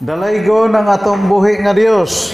Dalaygo ng atong buhi nga Dios.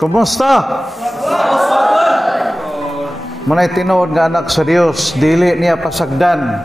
Kumusta? Manay tinuod nga anak sa Dios, dili niya pasagdan.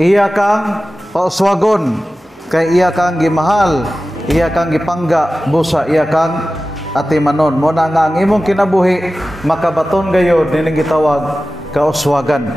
Iya kang pauswagon, kay iya kang gimahal, iya kang gipangga, busa iya kang atimanon. Mo na nga ang imong kinabuhi, makabaton gayod nining gitawag kauswagan.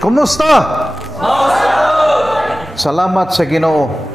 Kumusta? Salamat sa Ginoo.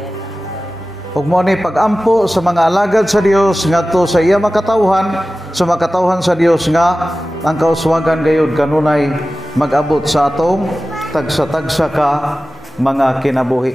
Ug mo ni pagampo sa mga alagad sa Dios ngadto sa iya makatawhan, sa makatawhan sa Dios nga ang kauswagan gayud kanunay mag-abot sa atong tagsa-tagsa ka mga kinabuhi.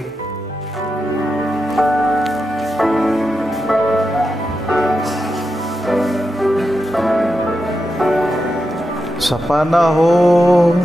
Sa panahon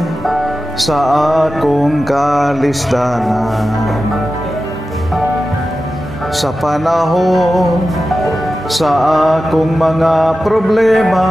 sa akong kalisdanan sa panahon sa akong mga problema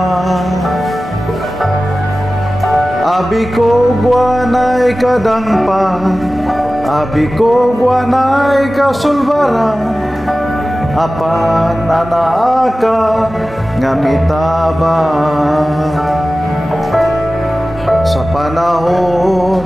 Abi ko guanay kadangpa Abi ko guanay kasulbaran Apan anaaka nga mitabang Sa panahon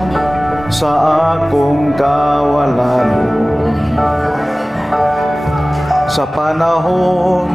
sa akong kawalan sa panahon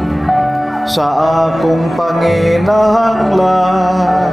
sa akong panginahanglan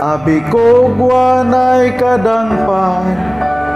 Abi ko guanay kadangpan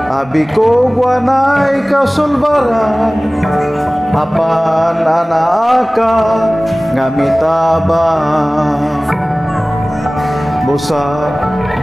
Abi ko guanay kasulbaran Apan anaaka nga mitabang Busa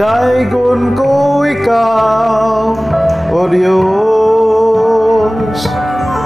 daygon ko ikaw O Diyos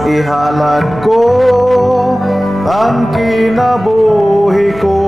ihalad ko ang kinabuhi ko.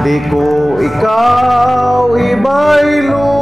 Di ko ikaw ibaylo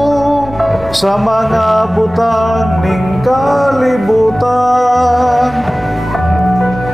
sa mga butang ning kalibutan.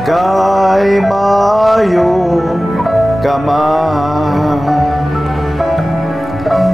Kay maayo ka man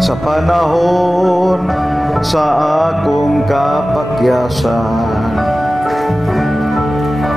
Sa panahon sa akong kapakyasan.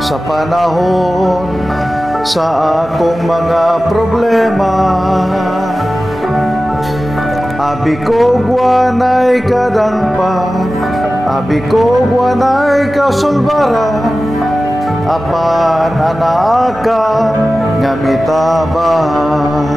Sa panahon sa akong mga problema Abi ko guanay kadangpa Abi ko guanay kasulbaran Apan anaka nga mitabang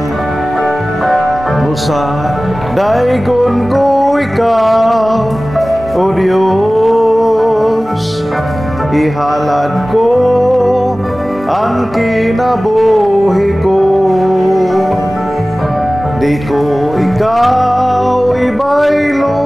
Busa daygon ko ikaw O Diyos. Ihalad ko ang kinabuhi ko. Di ko ikaw ibaylo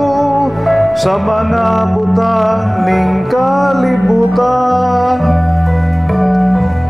sa mga butang ning kalibutan.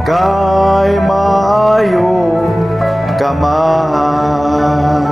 Kay maayo ka man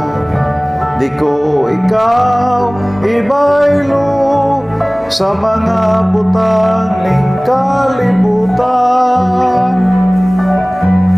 Di ko ikaw ibaylo sa mga butang ning kalibutan.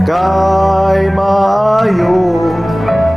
Kay maayo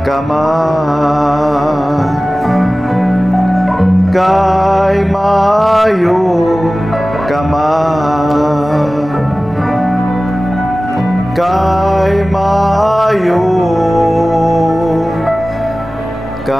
ka man. Kay maayo ka man. Kay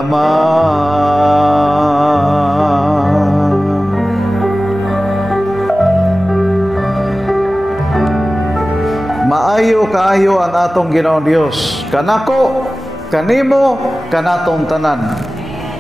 ka man Maayo kaayo ang atong Ginoong Dios. Kanako, kanimo, kanatong tanan.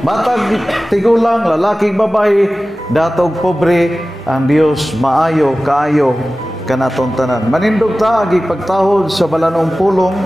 Matag tigulang, lalaking babae, datog pobre, ang Dios maayo kaayo kanatong tanan. Manindog ta agi pagtahod sa balanong pulong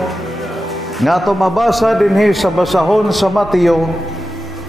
nga to mabasa dinhi sa basahon sa Mateo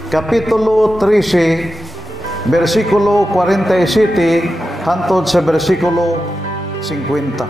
kapitulo 13 bersikulo 47 hantod sa bersikulo 50.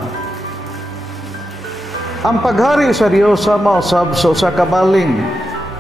Ang paghari sa Dios sa mausab so sa kabaling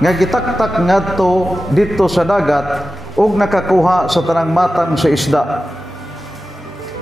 nga gitaktak ngadto dito sa dagat ug nakakuha sa tanang matang sa isda.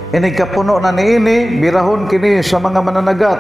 Inig kapuno na niini birahon kini sa mga mananagat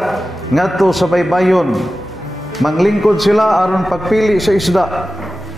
ngadto sa baybayon. Manglingkod sila aron pagpili sa isda.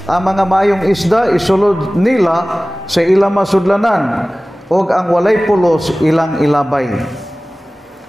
Ang mga mayong isda isulod nila sa ilang masudlanan og ang walay pulos ilang ilabay.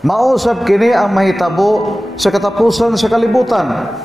Mausap kini ang mahitabo sa katapusan sa kalibutan.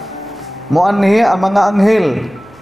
Muanhi ang mga anghel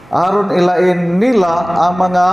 aron ilain nila ang mga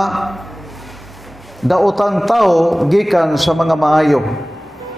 daotang tao gikan sa mga maayo.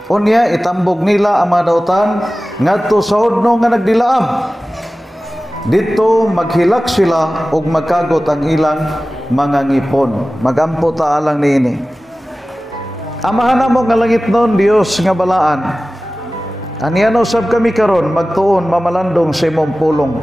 Unya itambog nila ang mga daotan ngadto sa hodno nga nagdilaam. Dito maghilak sila ug magkagot ang ilang mga ngipon. Magampo ta alang niini. Amahan mo nga langit nun, Dios nga balaan. Aniano sab kami karon magtuon mamalandong sa imong pulong.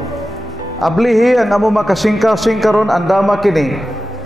Ablihi ang amo makasingkasing karon andama kini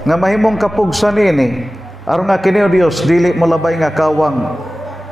nga mahimong kapugsan ini. Aron nga kini o Dios dili mo labay nga kawang.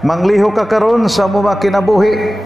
Mangliho ka karon sa amo makinabuhi.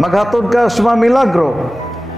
Maghatod ka sa mga milagro.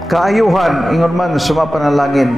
Kaayuhan ingon man sa mga panalangin.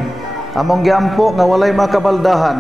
Among giampo nga walay makabaldahan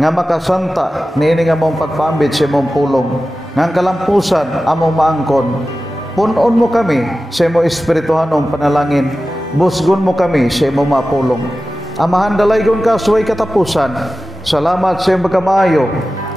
nga makasanta niini nga mong pagpaambit sa imong pulong. Nga kalampusan among maangkon. Punon mo kami sa imong espirituhanong panalangin. Busgon mo kami sa imong mapulong. Amahan dalaygon ka suway katapusan. Salamat sa iyong pagkamaayo.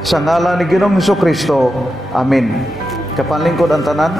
Sa ngalan ni Ginoong Kristo. Amen. Kapanlingkod ang tanan.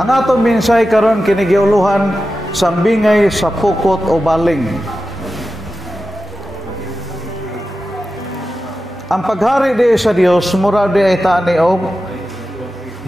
Ang atong minsay karon kinigiuluhan sambingay sa pukot o baling. Ang paghari di sa Dios mura di ay tani og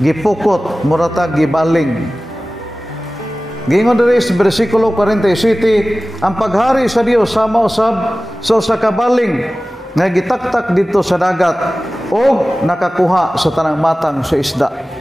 gipukot mura ta gibaling. Gingon diri sa bersikulo 47, ang paghari sa Dios sama usab sa so, sa kabaling nga gitaktak dito sa dagat o nakakuha sa tanang matang sa isda.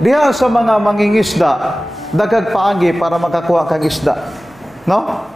Diha sa mga mangingisda, dagag paagi para makakuha kang isda. No?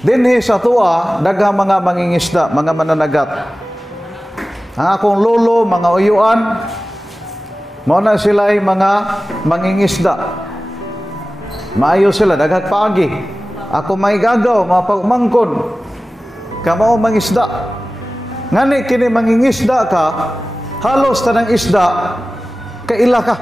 Dinhi sa tuwa, daghang mga mangingisda, mga mananagat. Ang akong lolo, mga uyuan, mo na sila ay mga mangingisda. Maayo sila, daghang paagi. Ako may gagaw, mga pagmangkon. Kamao mangisda. Ngani kini mangingisda ka, halos tanang isda, kaila ka.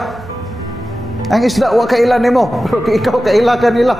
Ang isda, wa kaila nimo, pero ikaw kaila ka nila.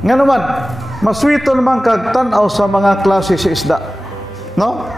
Nga naman, maswito naman kag tanaw sa mga klase sa isda. No?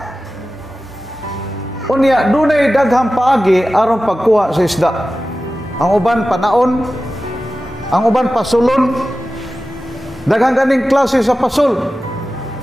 Unya, dunay daghang paagi aron pagkuha sa isda. Ang uban panaon, ang uban pasulon, daghang ganing klase sa pasul.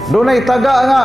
Dunay taga nga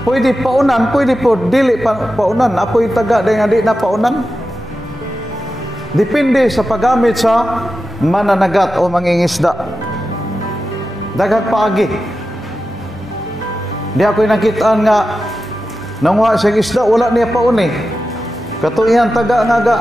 Pwede paunan, pwede po dili pa, paunan. Apoy taga dahil nga di na paunan. Depende sa paggamit sa mananagat o mangingisda. Dagag paagi. Di ako'y nakitaan nga nangwa sa isda, wala niya pauni. Katuihan taga nga ga.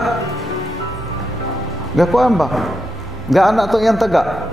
Gakuan ba? Gaan na itong iyang taga.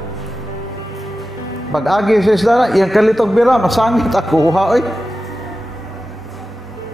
Pag-agi sa isda na, iyang kalitog bira, masangit ako, oy.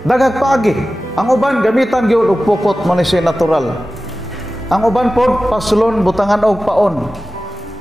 Dagag paagi. Ang uban gamitan gyud og pukot mo ni natural. Ang uban pod pasulon butangan og paon.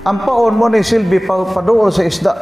Ang paon mo ni silbi pa paduol sa isda.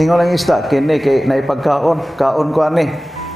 Ingon ang isda kini kay naipagkaon, kaon ko ani.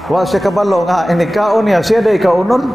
Wa siya kabalo nga ini kaon niya siya day kaunon.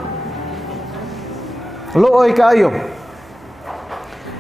Luoy kaayo.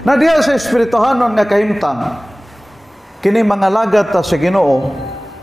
Na diya sa espirituhanon nga kahimtang kini mga lagad ta sa Ginoo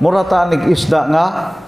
mura tanig isda nga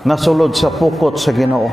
nasulod sa pukot sa Ginoo.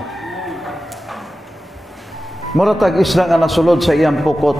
Mura tag isda nga nasulod sa iyang pukot.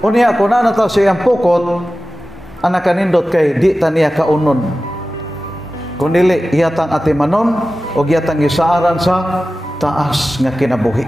Unya ko na nata sa iyang pukot anak kanindot kay di ta niya kaunon. Kundili iyatang atimanon o iyatang isaaran sa taas nga kinabuhi.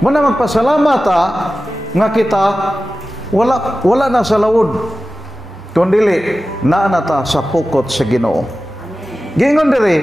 Muna magpasalamat ta nga kita wala wala na sa lawod kundili naa na ta sa pukot sa Ginoo. Gingon diri,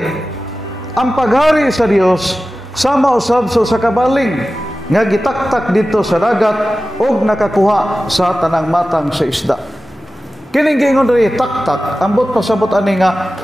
ang paghari sa Dios sama usab sa kabaling nga gitaktak dito sa dagat og nakakuha sa tanang matang sa isda. Kining gingon diri taktak ambot pasabot ani nga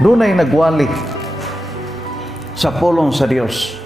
dunay nagwali sa pulong sa Dios.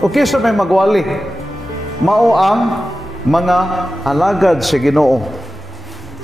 O kisa may magwali mao ang mga alagad sa Ginoo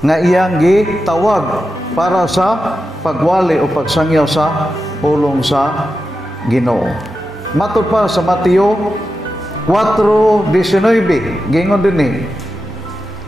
nga iyang gitawag para sa pagwali o pagsangyaw sa pulong sa Ginoo. Matod pa sa Mateo 4:19, gingon din ni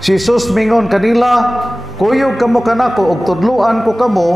Si Jesus mingon kanila, kuyog kamo kanako ug tudluan ko kamo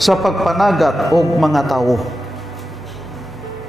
sa pagpanagat og mga tawo.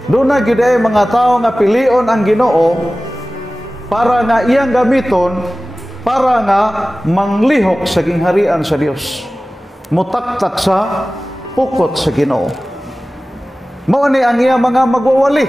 Doon na gyud mga tao nga pilion ang Ginoo para nga iyang gamiton para nga manglihok sa gingharian sa Dios. Mutaktak sa pukot sa Ginoo. Mao ni ang iyang mga magwawali.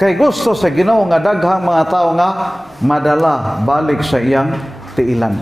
Kay gusto sa Ginoo nga daghang mga tao nga madala balik sa iyang tiilan.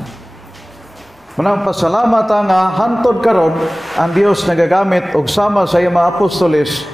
Manang pasalamat nga hantod karon ang Dios nagagamit og sama sa iyang mga apostoles,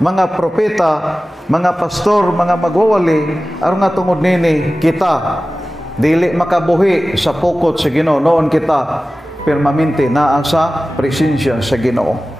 mga propeta, mga pastor, mga magwawali aron nga tungod nini kita dili makabuhi sa pukot sa Ginoo noon kita permanente naa sa presensya sa Ginoo.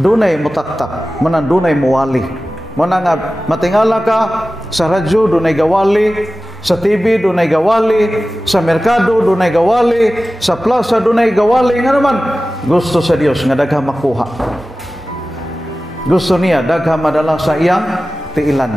dunay mutaktak, manan dunay. Mana nga matingala ka sa radyo dunay gawali, sa TV dunay gawali, sa merkado dunay gawali, sa plaza dunay gawali nga naman gusto sa Dios nga dagha makuha. Gusto niya dagha madala sa iyang tiilan.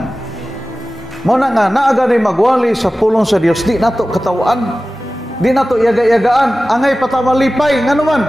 Mo na nga naaga ni magwali sa pulong sa Dios di nato katawaan. Di nato yaga-yagaan angay patamalipay nga naman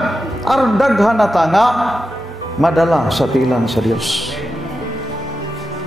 aron daghan na tanga madala sa tilan sa Dios.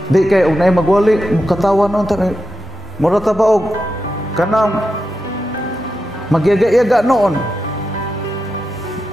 Di kay og nay magwali mukatawan on tan mura ta ba og kanang magyaga-yaga noon.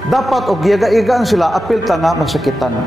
Dapat og yaga-yagaan sila apil ta nga masakitan.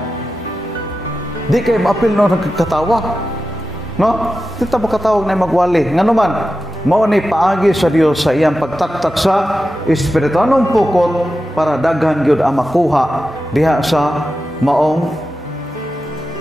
Di kay maapil no nagkatawa. No? Di ta makatawag na magwali. Nga naman, mao ni paagi sa Dios sa iyang pagtaktak sa espiritu anong pukot para daghan gyud ang makuha diha sa maong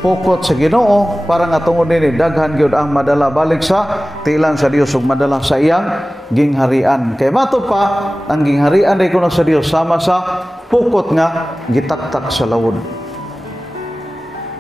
pukot sa Ginoo para nga tungod nini daghan gyud ang madala balik sa tilan sa Dios ug madala sa iyang gingharian. Kay mato pa ang gingharian day kuno sa Dios sama sa pukot nga gitaktak sa lawod.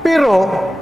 Pero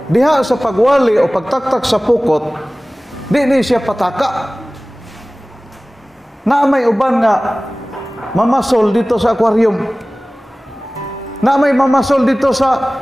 diha sa pagwali o pagtaktak sa pukot, di ni siya pataka. Na may uban nga mamasol dito sa aquarium. Na may mamasol dito sa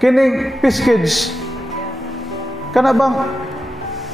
kining cage. Kana bang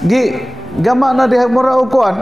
gi gama na diha mura og kuan.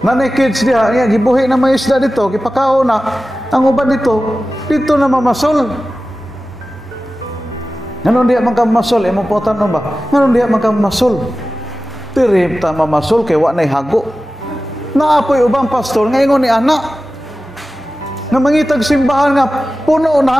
Nanay kids diha, nga gibuhi na may isda dito, gipakao na. Ang uban dito, dito na mamasol. Nganon diya man ka masol, imo po tanong ba? Nganon diya man ka masol. Tiri ta mamasol kay wa nay hago. Naapoy ubang pastor nga ingon ni ana. Nga mangitag simbahan nga puno na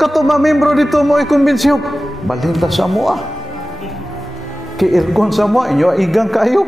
kato membro dito mo ikumbinsiyo. Balhin ta sa mo ah. Kay irgon sa mo inyo igang kayo.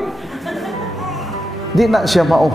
Di na siya mao.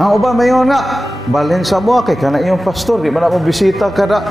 Ang uban mayon nga balhin sa mo kay kana iyong pastor di man na mo bisita kada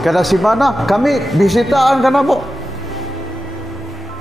kada simana kami bisitaan ka na mo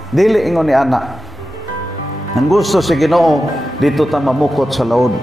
dili ingon ni anak ang gusto si Ginoo dito ta mamukot sa laod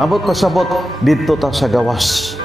abot ko sabot dito ta sa gawas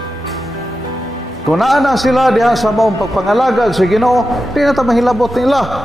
naa na sila diha sa maong pagpangalagad sa Ginoo di na ta mahilabot nila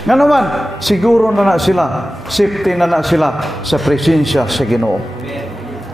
nga naman siguro na na sila safety na na sila sa presensya sa Ginoo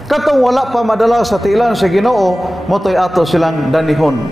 Katong wala pa madala sa tilan sa Ginoo, motoy ato silang danihon.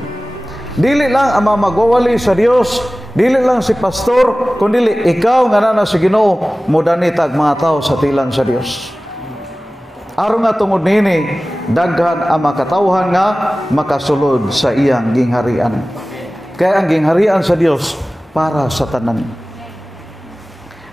Dili lang ang magwawali sa Dios, dili lang si pastor, kundi ikaw nga na sa Ginoo mo danitag mga tao sa tilan sa Dios. Aron nga tungod nini, daghan ang makatawhan nga makasulod sa iyang gingharian. Kaya ang gingharian sa Dios para sa tanan.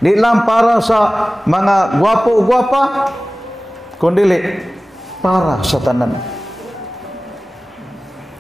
Di lang para sa mga gwapo o kundi para sa tanan.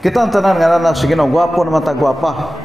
Kita ang tanan nga na sige no, gwapo naman ta gwapa.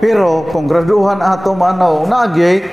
Pero kung graduhan ato manaw, nagi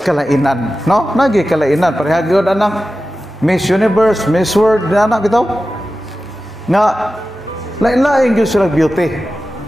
kalainan, no? Nagi kalainan pareha gyud anang Miss Universe, Miss World, na anak bitaw. Nga lain-lain gyud sila beauty.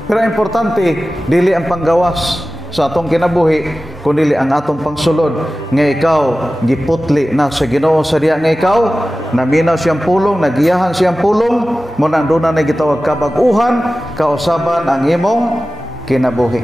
Pero importante dili ang panggawas sa atong kinabuhi kundi ang atong pangsulod nga ikaw giputli na sa Ginoo sa diya nga ikaw naminaw siyang pulong nagiyahan siyang pulong mo nang doon na gitawag kabag-uhan kausaban ang imong kinabuhi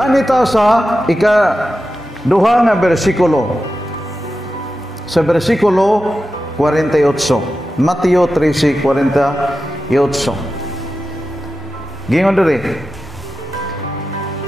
Anita sa ika duha nga bersikulo sa bersikulo 48 Mateo 13:48 Gingon diri.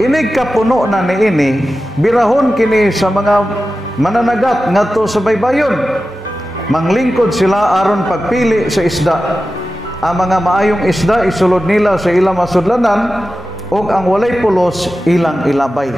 Inig kapuno na ni ini, birahon kini sa mga mananagat ngadto sa baybayon. Manglingkod sila aron pagpili sa isda. Ang mga maayong isda isulod nila sa ilang masudlanan ug ang walay pulos ilang ilabay.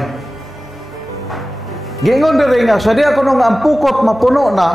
Gingon diri nga sa diya kuno nga ang mapuno na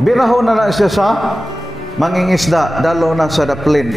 birahon na na siya sa mangingisda dalo na sa daplin.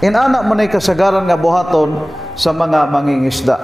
Inana mo na kasagaran nga buhaton sa mga mangingisda.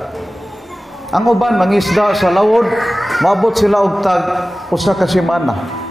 Ang uban mangisda sa lawod, maabot sila og tag usa ka semana.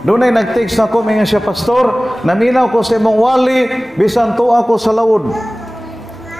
Doon ay nag-text na ko, siya, Pastor, naminaw ko sa imong wali, bisan to ako sa lawod.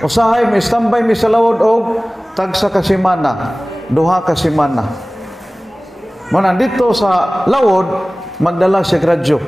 Usahay, may standby mi sa lawod og tag sa kasimana, duha ka semana. Mo nandito sa lawod, magdala siya gradyo.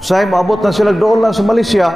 Usahay, maabot na sila doon lang sa Malaysia,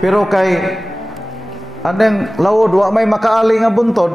pero kay aneng lawod, wa may makaali nga buntod,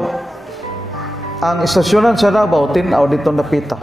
ang istasyonan sa Davao, tinaw dito napita.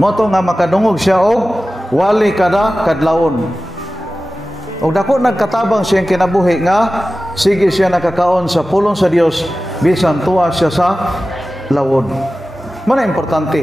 Moto nga makadungog siya og wali kada kadlawon. Og dako nagkatabang siyang kinabuhi nga sige siya nakakaon sa pulong sa Dios bisan tuwa siya sa lawod. Mo na importante.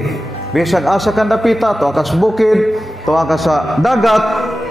Bisag asa ka napita, tuwa ka sa bukid, tuwa ka sa dagat,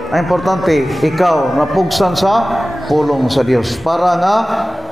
ang importante, ikaw napugsan sa pulong sa Dios para nga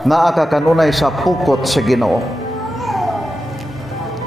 naa ka kanunay sa pukot sa Ginoo.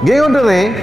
Gayon dire,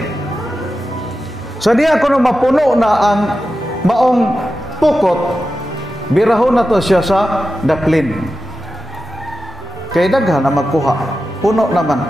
sa diya kuno mapuno na ang maong pukot, birahon na to siya sa daplin. Kay daghan na magkuha. Puno naman.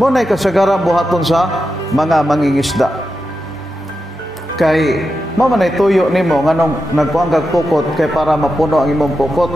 Muna'y kasagaran buhaton sa mga mangingisda. Kay mamanay tuyo nimo nganong nagkuang kag pukot kay para mapuno ang imong pukot.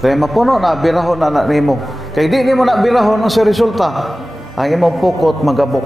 Kay mapuno na birahon na, na nimo. Kay di nimo na birahon ang sa resulta. Ang imong pukot magabok.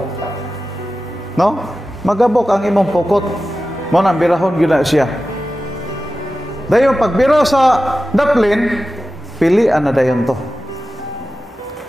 No? Magabok ang imong pukot. Mo nang birahon gyud na siya. Dayon pagbiro sa daplin, pilian na dayon to.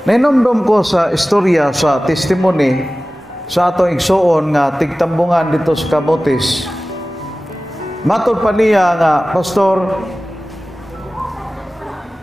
Nainomdom ko sa istorya sa testimony sa atong igsuon nga tigtambungan dito sa Kabotis. Matod pa niya nga, Pastor,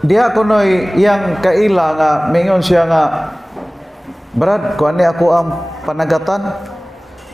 diha ko noy iyang kaila nga mingon siya nga Brad, kuan ni ako ang panagatan.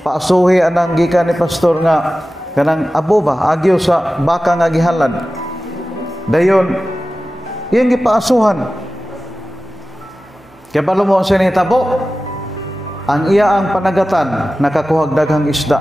Paasuhi anang gikan ni pastor nga kanang abo ba? Agyo sa baka nga gihalad dayon iyang gipaasuhan kaya balo mo sa nitabo ang iya ang panagatan nakakuhag daghang isda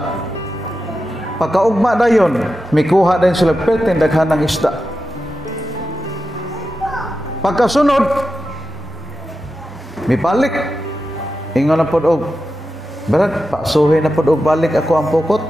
pagkaugma dayon mikuha din sila pertin daghan ng isda pagkasunod mibalik ingon na pod og Brad, pasuhin na pod og balik ako ang pukot.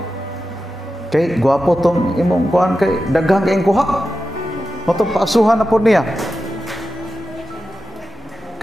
Kay gwapo tong imong kuan kay daghang kay kuha. Moto paasuhan na pod niya.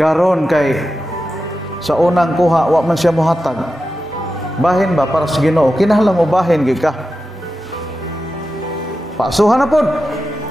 Karon kay sa unang kuha wa man siya mohatag. Bahin ba para sa Ginoo? Kinahanglan mo bahin gyud ka. Paasuhan na pod.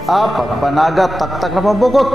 Ah, pagpanagat taktak na pabukot.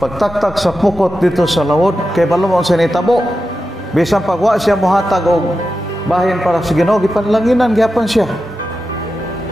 Pagtaktak sa pukot dito sa lawod kay balo mo sa nitabo. Bisan pagwa siya mohatag og bahin para sa Ginoo gipanlanginan gyapon siya.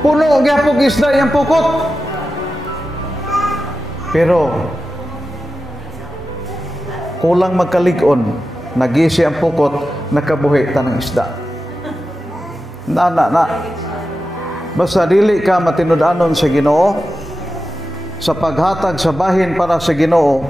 Puno gyapon isda iyang pukot. Pero kulang magkalig-on nagisi ang pukot nakabuhi tanang isda. Na na na. Basta dili ka matinud-anon sa Ginoo sa paghatag sa bahin para sa Ginoo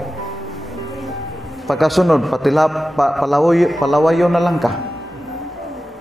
Pagkasunod, patilap, pa, palawayo, palawayo na lang ka.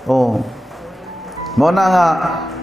Oh. Mo na nga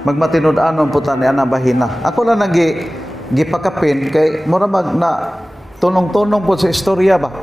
magmatinud-anon po tani ana bahina. Ako lang nagi gipakapin kay mura mag na tunong-tunong po sa istorya ba.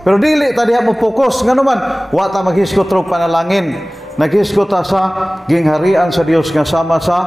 Pero dili ta diha mo focus ngano man wa ta maghiskot og panalangin. Naghiskot ta sa gingharian sa Dios nga sama sa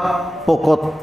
pukot.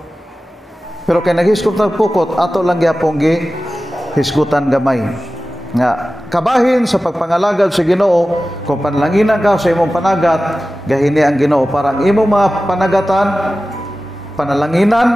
Pero kay naghiskot ta pukot ato lang gyapon gi hisgutan gamay nga kabahin sa pagpangalagad sa Ginoo kung panlanginan ka sa imong panagat gahini ang Ginoo para ang imong mga panagatan panalanginan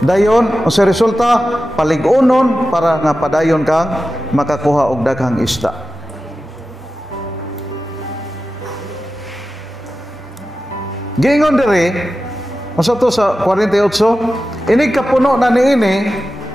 dayon o sa resulta paligunon para nga padayon kang makakuha og daghang isda Gingon diri Masa to sa 48, inig kapuno na niini,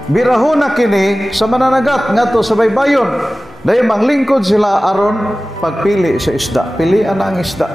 Birahon na kini sa mananagat ngadto sa baybayon. Dahil manglingkod sila aron pagpili sa isda. Pilian ang isda.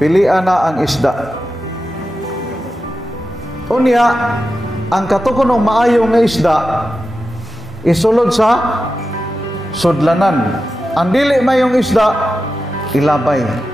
Pilian na ang isda. Unya, ang katukon ng maayong nga isda isulod sa sudlanan. Ang dili mayong isda ilabay.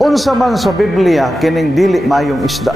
Unsa man sa Biblia kining dili mayong isda.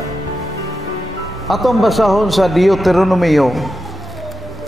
Atong basahon sa Deuteronomio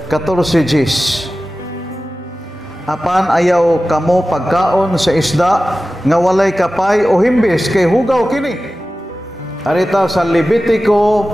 14:10. Apan ayaw kamo pagkaon sa isda nga walay kapay o himbis kay hugaw kini. Arita sa Levitico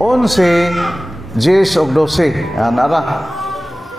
11, 10 og 12. Yan, ara.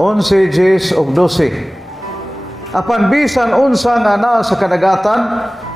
11, 10 og 12. Apan bisan unsa nga naa sa kadagatan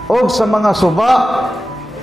og sa mga suba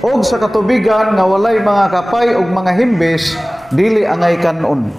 og sa katubigan nga walay mga kapay og mga himbis dili angay kanon.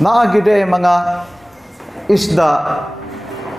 Naa ay mga isda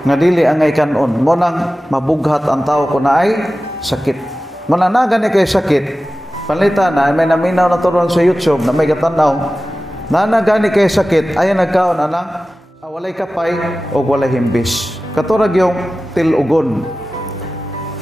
nga dili angay kanon mo nang mabughat ang tao kun ay sakit. Mo na gani kay sakit, Palita na, may naminaw na turon sa YouTube na may katanaw, na nagani kay sakit, ay nagkaon ana, ah, walay kapay o walay himbis. Katurag yung tilugon.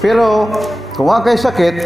Pero, kung wa kay sakit,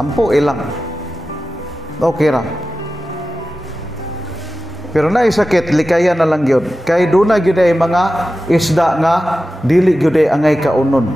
ampo ilang. Okay ra. Pero na sakit, likaya na lang yun. Kay doon na yun ay mga isda nga, dili yun ay angay kaunon.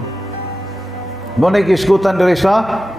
Mo na ikiskutan diri sa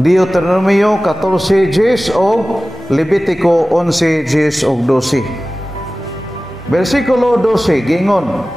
Deuteronomio 14:10 o Levitico 11:10 o 12. Versikulo 12 gingon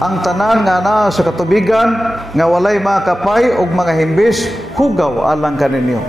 ang tanan nga naa sa katubigan nga walay mga kapay ug mga himbis hugaw alang kaninyo.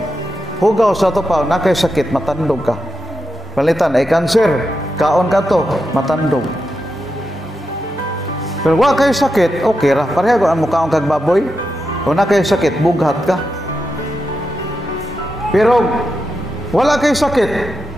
Hugaw sa to pa na kay sakit matandog ka. Palitan ay cancer, kaon ka to, matandog. Pero wa kay sakit, okay ra. Pareha ko ang mukhaon kag baboy. O na kay sakit, bughat ka. Pero wala kay sakit,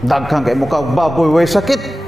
daghang kay mukha og baboy way sakit.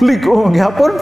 Ligo ang hapon.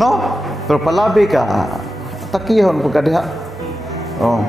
No? Pero palabi ka, takihon pag kadiha. Oh.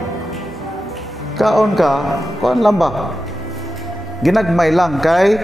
Kaon ka, kuan lang ba? Ginagmay lang kay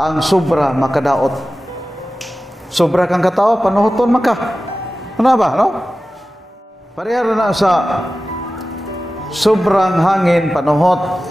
ang sobra makadaot. Sobra kang katao, panuhoton maka. Ano ba, no? Pareha na sa sobrang hangin, panuhot,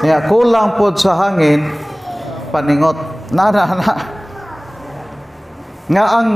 kaya kulang pod sa hangin, paningot. Nana na. Nga ang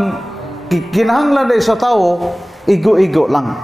kinahanglan day sa tao, igo-igo lang.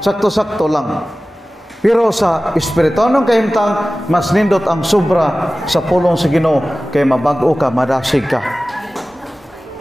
Sakto-sakto lang. Pero sa espiritu anong kahimtang, mas nindot ang sobra sa pulong sa Ginoo kay mabago ka, madasig ka.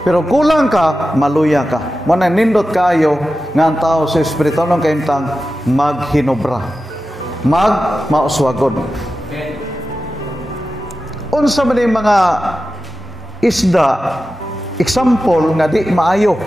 Pero kulang ka, maluya ka. Mo na nindot kayo nga ang tao sa espiritu anong kahimtang maghinobra mag mauswagon. Unsa man mga isda example nga di maayo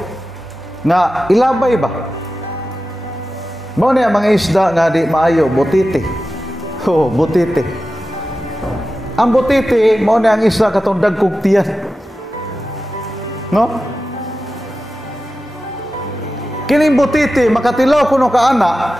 nga ilabay ba? Mao na mga isda nga di maayo butiti. Oh, butiti. Ang butiti mao na ang isda katong dagkog tiyan. No? Kining butiti makatilaw kuno ka anak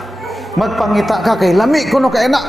magpangita ka kay lami kuno kay na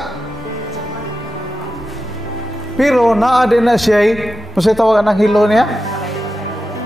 pero naa din na siya kung tawagan ng hilo niya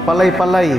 palay-palay.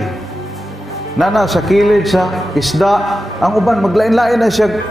Nana sa kilid sa isda. Ang uban maglain-lain na siya.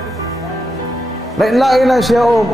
Lain-lain na siya o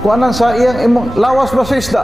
kuanan sa iyang imong lawas ba sa isda?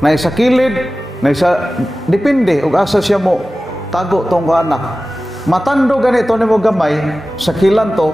Na sa kilid na sa depende ug asa siya mo tago tong anak. Matando ganito ni mo gamay sa kilan to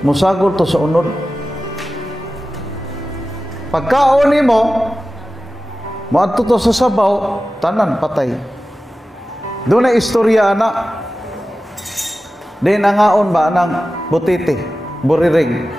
musagol to sa unod. Pagkaon nimo moadto to sa sabaw tanan patay doon na istorya ana di nangaon ba ng butiti buriring?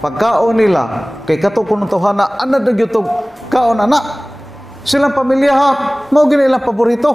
Pagkaon nila kay katukon to hana ana gyutog kaon ana silang pamilya ha? Mao ilang paborito.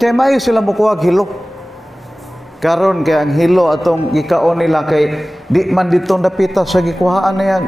Kay maayo sila mukuha hilo. Karon kay ang hilo atong gikaon nila kay di man dito dapita sa gikuhaan niya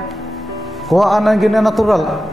kuhaan ang gina natural.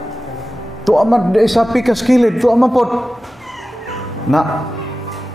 To aman di sa pikas kilid to aman pod na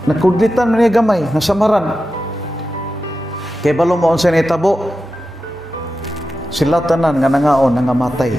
nagkuditan man niya gamay nasamaran kay balo mo unsa ni tabo sila tanan nga nangaon nga matay.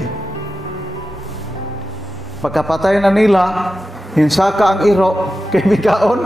Pagkapatay na nila, hinsaka ang iro kay mikaon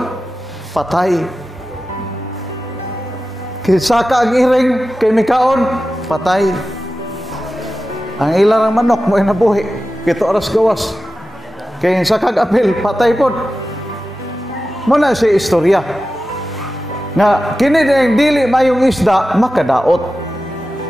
patay. Hinsaka ang iring kay mikaon patay. Ang ilarang manok mo nabuhi. Pito oras gawas. Kay hinsaka ang apil patay pod. Muna si istorya. Nga kini din dili mayong isda makadaot.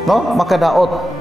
No? Makadaot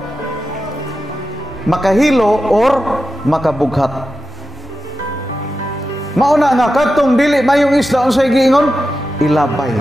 makahilo or makabughat. Mauna nga katong dili mayong isda unsay giingon ilabay.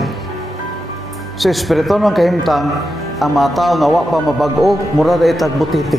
Sa espiritu ng kahimtang ang mga tao nga wa pa mabag-o mura na itag butiti.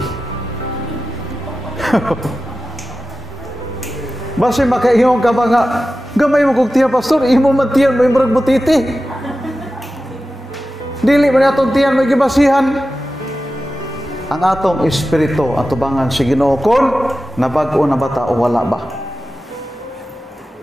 Basi makaingon ka ba nga gamay mo kog tiyan pastor. Imo man tiyan mo imurag butiti. Dili man atong tiyan may gibasihan. Ang atong espiritu at tubangan si Ginoo kon nabag-o na bata o wala ba?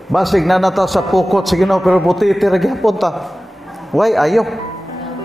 Basig na nata sa pukot si Ginoo pero buti iti ra gihapon ta. Way ayo?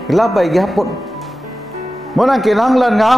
Ilabay gihapon mo nang kinahanglan nga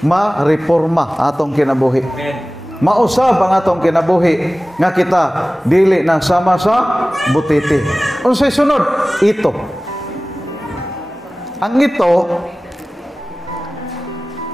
ma-reforma atong kinabuhi mausab ang atong kinabuhi nga kita dili na sama sa butiti unsay sunod ito ang ito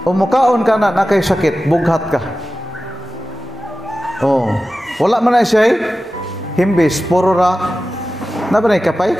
umukaon ka na nakay sakit, bughat ka. Oh, wala man na siya eh. himbis, puro ra, na ba na kapay?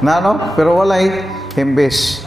Na no? Pero wala eh, himbis.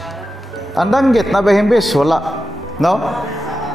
Ang danggit, na ba himbis? Wala. No?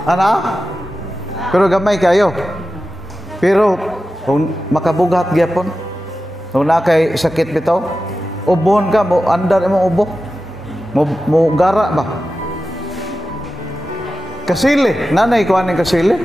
Ana? Pero gamay kayo. Pero, kung makabughat gyapon, kung nakay sakit bitaw, ubon ka, mo andar mo ubo. Mo, mo gara ba? Kasili. Nanay ko aning kasili.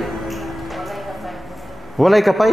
Walay kapay.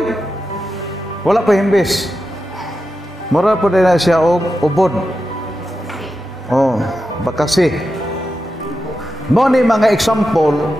Wala pa himbis. Mura po na siya og ubod. Oh, bakasi. Mo ni mga example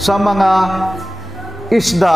sa mga isda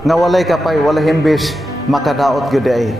nga walay kapay, walay himbis, makadaot gyud ay.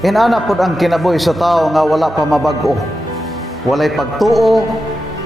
Inana pod ang kinabuhi sa tao nga wala pa mabag-o. Walay pagtuo,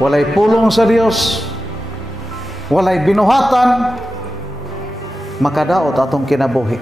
walay pulong sa Dios, walay binuhatan, makadaot atong kinabuhi.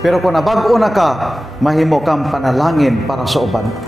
Pero kung nabag-o na ka, mahimo kang panalangin para sa uban.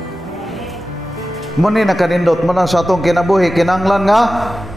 Muni nakanindot mo na sa atong kinabuhi, kinanglan nga,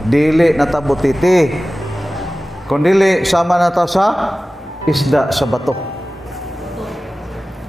dili natabutiti. Kung dili, sama na ta sa isda sa bato.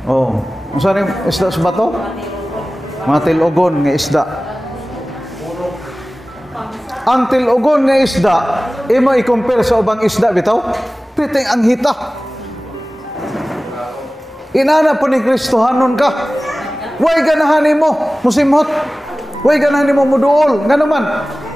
Oh, ang saan isda sa bato? Mga tilogon nga isda. Ang tilogon nga isda, imo i-compare sa ubang isda bitaw, piting ang hita. Inana po ni Kristohanon ka. Way ganahan mo, musimhot. Way ganahan mo muduol. Nga naman,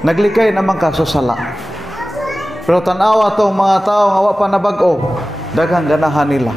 naglikay naman ka sa sala. Pero tanawa tong mga tao nga wa pa nabag-o, daghang ganahan nila.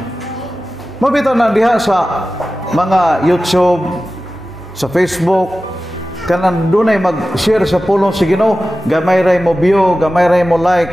Mabitaw na diha sa mga YouTube, sa Facebook, kanan dunay mag-share sa pulong si Ginoo, gamay ray mo view, gamay ray mo like.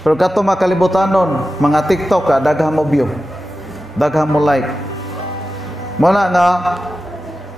Pero kato makalibutan mga TikTok ka, daghang mo view. Daghang mo like. Muna nga,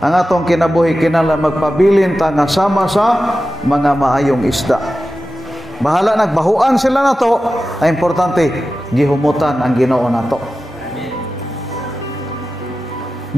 ang atong kinabuhi kinala magpabilin ta nga sama sa mga maayong isda. Bahala nagbahuan sila na to, ay importante, gihumutan ang ginoo na to.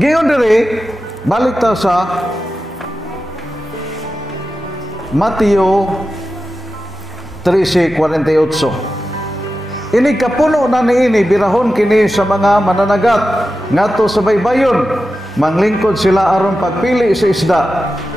Giyon diri, balik ta sa Mateo 13:48. Ini kapuno na niini birahon kini sa mga mananagat ngadto sa baybayon manglingkod sila aron pagpili sa isda.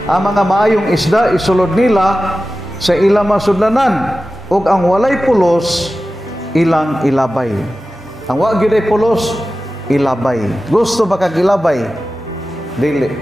Ang mga maayong isda isulod nila sa ilang masudlanan ug ang walay pulos ilang ilabay. Ang wa gyud pulos ilabay. Gusto ba kag ilabay? Dili.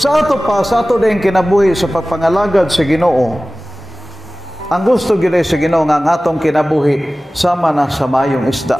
Sa ato pa, sa ato din kinabuhi sa pagpangalagad sa Ginoo, ang gusto gyud sa Ginoo nga ang atong kinabuhi sama na sa mayong isda.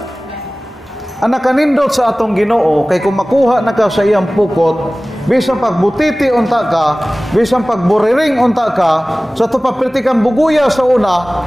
Ang nakanindot sa atong Ginoo kay kung makuha na ka sa iyang pukot, bisan pagbutiti unta ka, bisan pagburiring unta ka, sa to papirti kang buguya sa una,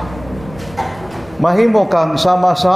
mahimo kang sama sa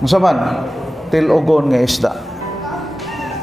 Musaman, tilogon nga isda.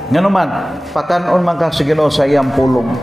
Nga naman, pakanon man ka sa Ginoo sa iyang pulong.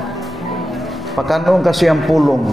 Pakanon ka sa iyang pulong.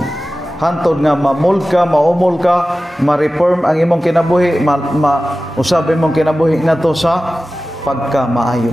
Hantod nga mamold ka, maumol ka, ma-reform ang imong kinabuhi, ma, ma imong kinabuhi nga to sa pagka maayo.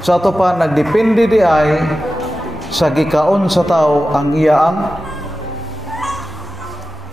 Sa ato pa nagdepende di ay sa gikaon sa tao ang iya ang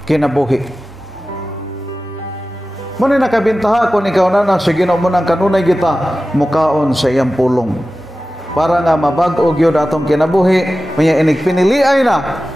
kinabuhi. Muna nakabintaha kung ikaw na na sige mo ng kanunay kita mukaon sa iyang pulong. Para nga mabag-og yun atong kinabuhi, may inig piniliay na.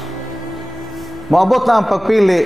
Moabot na ang pagpili,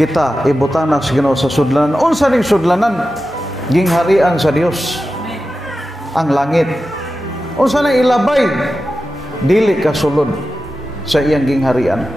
kita ibutang na sa Ginoo sa sudlanan. Unsa ning sudlanan? Gingharian sa Dios. Ang langit. Unsa nang ilabay? Dili kasulod sa iyang gingharian.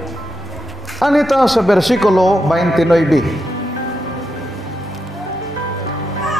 Anita sa bersikulo 29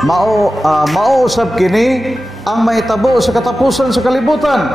mao uh, mauusab kini ang mahitabo sa katapusan sa kalibutan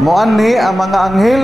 moanhi ang mga anghel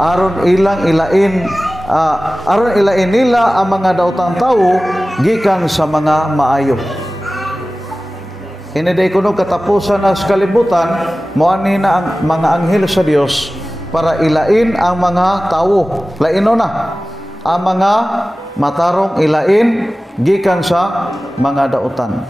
aron ilang ilain uh, aron ilain nila ang mga daotang tawo gikan sa mga maayo. Iniday kuno katapusan na sa kalibutan moanhi na ang mga anghel sa Dios para ilain ang mga tawo laino na? Ang mga matarong ilain gikan sa mga daotan.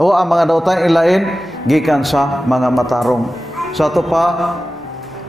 O ang mga dautan ilain gikan sa mga matarong. Sa to pa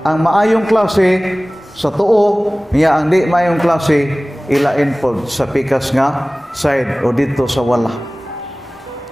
ang maayong klase sa tuo niya ang di maayong klase ilain pod sa pikas nga side o dito sa wala.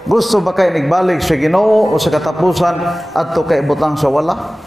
Gusto ba kay nigbalik sa Ginoo o sa katapusan adto kay butang sa wala?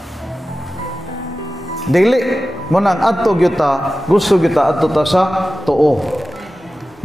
Dili mo nang adto gyud gusto gyud ta adto ta sa tuo.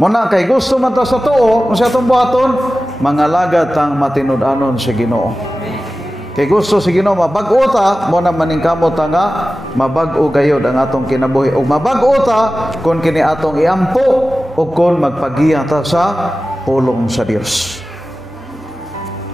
Muna kay gusto man ta sa tuo, kung sa atong buhaton, mga lagad tang matinud-anon si Ginoo. Kay gusto si Ginoo mabag-o ta, mo na maningkamot ta nga mabag-o gayod ang atong kinabuhi. Ug mabag-o ta kun kini atong iampo o kun magpagiya ta sa pulong sa Dios.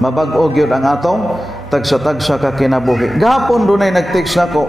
Mabag-o gyud ang atong tagsa-tagsa ka kinabuhi. Gahapon dunay nag-text nako.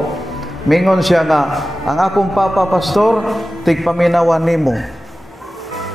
Mingon siya nga, ang akong papa pastor, tigpaminawan nimo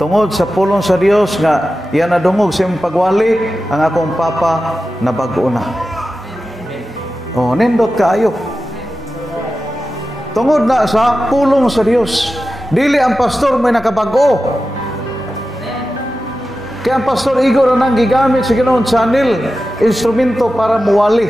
tungod sa pulong sa Dios nga yan na dungog sa pagwali ang akong papa na bag-o na. Oh, nindot kaayo. Tungod na sa pulong sa Dios. Dili ang pastor may nakabag-o. Kaya ang pastor Igor na nang gigamit sa ginoon channel, instrumento para muwali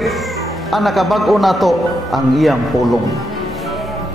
ang nakabag-o na to ang iyang pulong.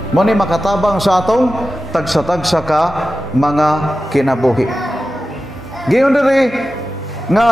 Mo ni makatabang sa atong tagsa-tagsa ka mga kinabuhi. Giyon diri nga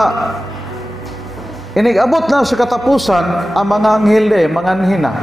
inigabot na sa katapusan ang mga anghel de, mga anhina.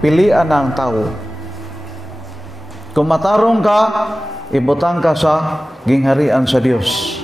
Pilian ang tao. Kung matarong ka, ibutang ka sa gingharian sa Dios.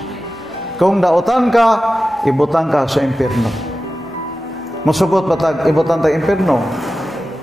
Kung dautan ka, ibutang ka sa impierno. Musugot patag ibutang ta impierno?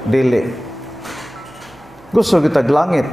Dili. Gusto kita langit.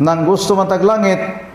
Nang gusto man taglangit,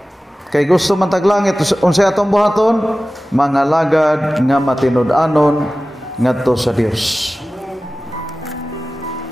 kay gusto man taglangit, unsay atong buhaton? Mga lagad nga matinud-anon ngadto sa Dios.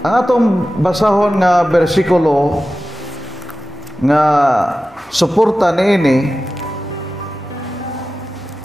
Ang atong basahon nga bersikulo nga suporta niini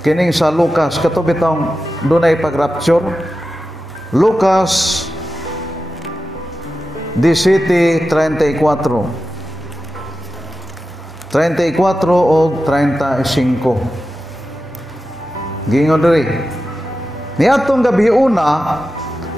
kining sa Lucas katubitong dunay pag-rapture Lucas 17.34 34 o 35 Gingon diri. Niadtong gabi una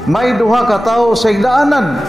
may duha ka tawo sa igdaanan.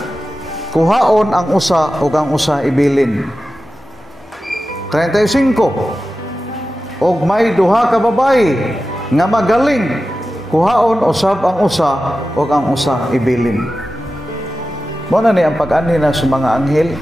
Kuhaon ang usa ug ang usa ibilin. 35 og may duha ka babayi nga magaling. Kuhaon usab ang usa ug ang usa ibilin. Mo ni ang pag-ani na sa mga anghel.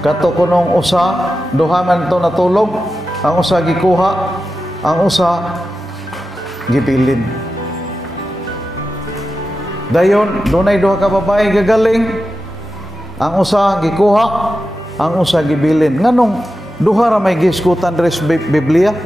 Kato kunong usa, duha man to natulog, ang usa gikuha, ang usa gibilin. Dayon, dunay duha ka babae gagaling, ang usa gikuha, ang usa gibilin. Nganong duha ra may giskutan dres Biblia?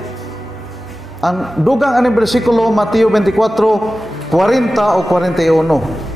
Ang dugang aning bersikulo Mateo 24, 40 o 41.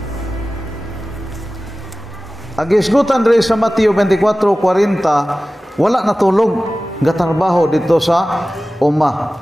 Agisgutan rin sa Mateo 24:40, wala natulog gatrabaho dito sa uma.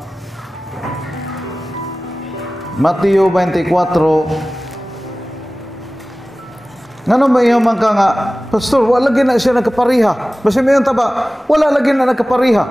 Mateo 24 Ngano may man ka nga, Pastor, wala lagi na siya nagkapariha. Basta may taba, wala lagi na nagkapariha.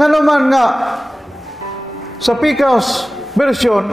Ngano man nga, sa Pikas version,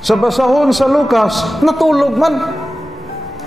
sa basahon sa Lucas, natulog man.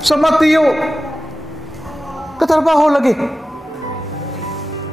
Sa Mateo, katrabaho lagi.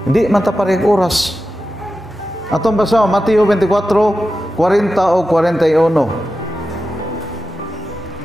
Hindi man ta paring oras. Atong basa, Mateo 24, 40 o 41.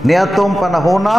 Niatong panahona,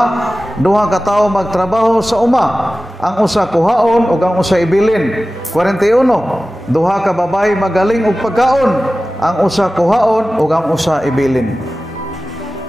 duha ka tawo magtrabaho sa uma. Ang usa kuhaon ug ang usa ibilin. 41. Duha ka babay magaling og pagkaon. Ang usa kuhaon ug ang usa ibilin.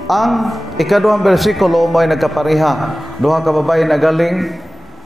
Ang ikaduhang bersikulo mo'y nagkapareha. Duha ka babay nagaling,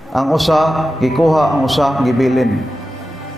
ang usa gikuha, ang usa gibilin.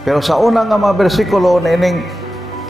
Pero sa una nga mga bersikulo na ining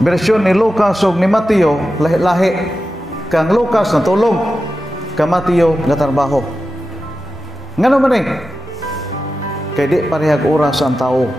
bersyon ni Lucas ug ni Mateo, lahi-lahi. Kang Lucas natulog, kamatiyo nga trabaho. Ngano man eh? Kay di parehag oras ang tao.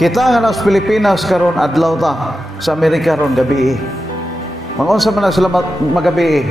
Kita nga nas Pilipinas karon adlaw ta sa Amerika ron gabi. Mangunsa man na sila magabi?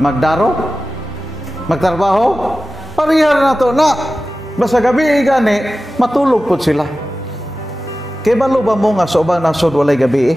Magdaro? Magtrabaho? Parehar na to na. Basta gabi gani matulog pud sila. Kay balo ba mo nga sa ubang nasod walay gabi?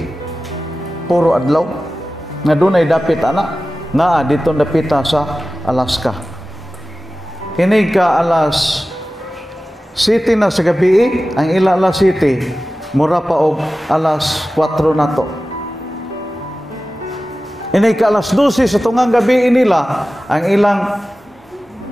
Puro adlaw. Nga dunay dapit anak naa dito napita sa Alaska. Hinig ka alas City na sa gabi, ang ila alas City, mura pa og alas 4 na to. Hinig ka alas 12 sa tungang gabi nila, ang ilang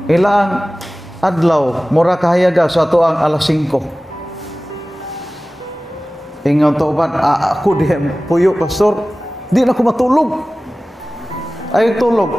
ilang adlaw, mura kahayaga sa tuang alas 5. Ingaw to ba, ah, ako di puyo pastor, di na ko matulog ay tulog.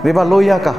Di ba, luya ka?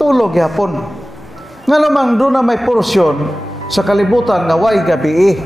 Tulog yapon. Nga naman, doon na may porsyon sa kalibutan nga way gabi eh.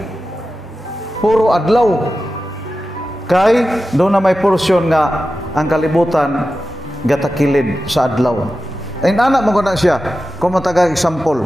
Puro adlaw. Kay, doon na may porsyon nga ang kalibutan gatakilid sa adlaw. Ay anak mo na siya, kung matagag example.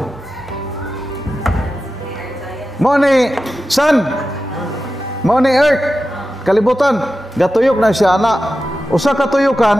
Mo ni sun, mo ni earth, kalibutan, gatuyok na siya anak usa ka tuyukan,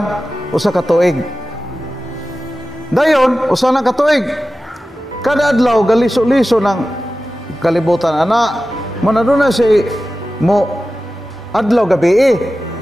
usa ka tuig. Dayon, usa na ka tuig. Kada adlaw galiso-liso ng kalibutan ana. Mo na si mo adlaw gabi eh.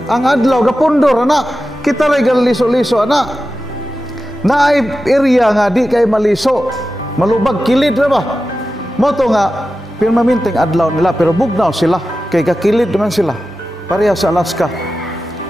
Ang adlaw gapundor ana. Kita ray galiso-liso ana. Naay area nga di kay maliso. Malubag kilid ba? Mo to nga pirmaminting adlaw nila pero bugnaw sila kay kakilid naman sila. Pareha sa Alaska.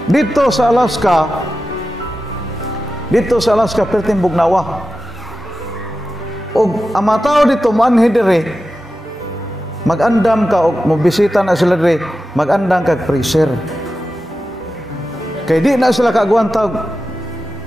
Dito sa Alaska, dito sa Alaska, perting bugnawa. O ang tao dito, manhi dire, mag-andam ka o mabisita na sila dire, mag-andam ka freezer. Kay di na sila kagwanta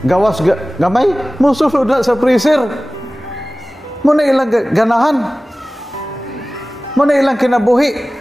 gawas gamay, musulod na sa freezer. Muna ilang ganahan. Muna ilang kinabuhi.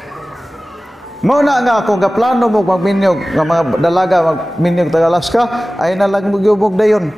Mao na nga kung gaplano mo magminyog nga mga dalaga magminyog taga Alaska ay na lang magyubog dayon.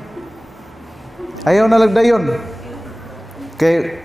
Ayaw na lang dayon. Kay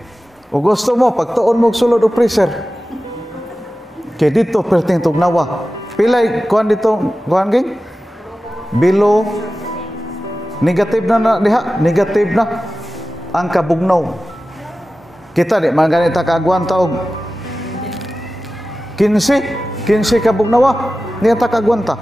o gusto mo pagtuon mo sulod og freezer. Kay dito perting tugnawa. Pilay kuan dito kuan ging bilo negative na na diha, negative na ang kabugnaw. Kita di man ganita kaagwan taog 15 15 ka bugnawa, niya ta kagwanta.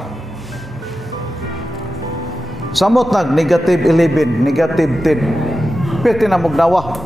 Samot nag negative 11, negative 10. Pwede na mugnawa.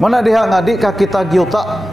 Mana diha nga di ka kita gyuta.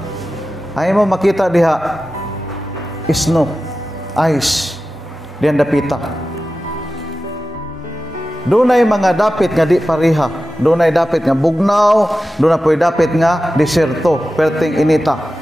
Ay mo makita diha snow, ice, diyan dapita. Dunay mga dapit nga di pariha. Dunay dapit nga bugnaw, dunay poy dapit nga deserto, perting inita.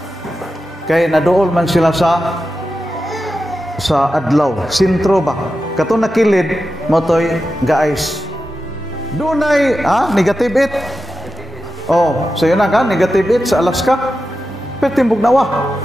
Kay naduol man sila sa sa adlaw, sintro ba? Kato nakilid, motoy guys. Dunay, ah, negative 8. Oh, so yun na ka, negative 8 sa Alaska. Pertimbog nawa.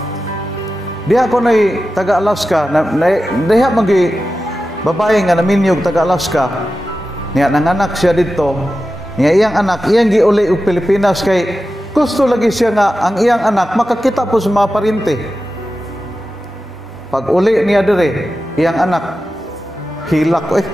Diha ko na taga Alaska, na, na, diha magi babae nga naminyog taga Alaska. Niya nanganak siya dito. Niya iyang anak, iyang giuli og Pilipinas kay gusto lagi siya nga ang iyang anak makakita po sa mga parinte. Pag uli niya dire, iyang anak, hilak ko eh.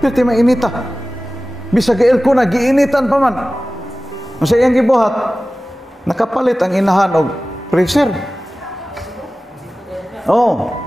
Pwede mainita. Bisag aircon na, giinitan pa man. Sa iyang gibuhat, nakapalit ang inahan og freezer. Oh.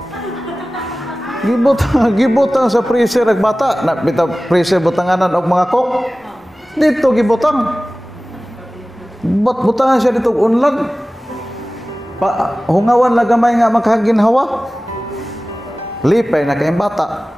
Gibutang, gibutang sa freezer ang bata. Na, bita freezer butanganan og mga kok. Dito gibutang. But butangan siya dito unlan. Pa, hungawan na gamay nga makaginhawa. Lipay na kayong bata.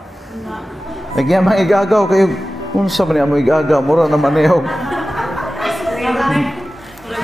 Nagya mga igagaw kayo. Unsa man niya mo igagaw? Mura naman niyo.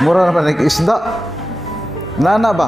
Mura naman ng isda. Nana ba?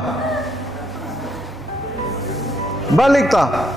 Balik ta.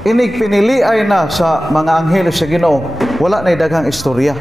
Inig pinili ay na sa mga anghel sa Ginoo, wala na daghang istorya.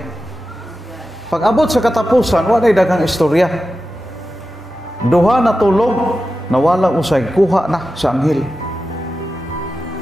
Pag abot sa katapusan, wala na daghang istorya. Duha na tulog, nawala usay, kuha na sa anghel.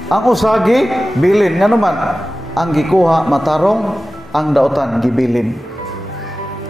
Ang usagi, bilin. Nga naman, ang gikuha, matarong, ang daotan, gibilin.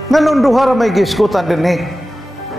Nganon duha ra may giskutan din eh.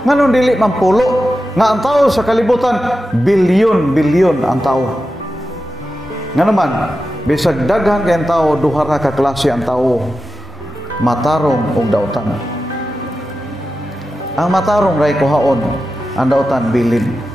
Nganon dili man pulo. Nga ang tao sa kalibutan, bilyon, bilyon ang tao. Nga naman, bisag daghan kay tao, duha ra ka klase ang tao. Matarong ug daotan. Ang matarong ray kuhaon, ang daotan bilin.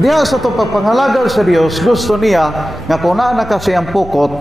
Diha sa to pagpangalagal sa Dios, gusto niya nga kung naa na kasi ang pukot,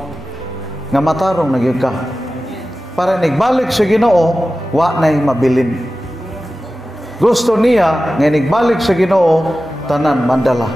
nga matarong na gyud ka. Para nigbalik sa Ginoo, wa nay mabilin. Gusto niya nga nigbalik sa Ginoo, tanan mandala.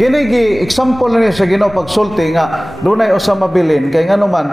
Kini gi example niya sa Ginoo pagsulti nga dunay usa mabilin kay ngano man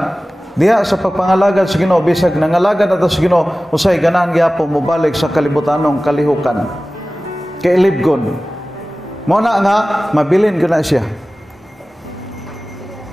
diha sa pagpangalagad sa Ginoo bisag nangalagad ato sa Ginoo usay ganahan gyapon mobalik sa kalibutanong kalihukan kay Libgon. Mo na nga mabilin ko na siya.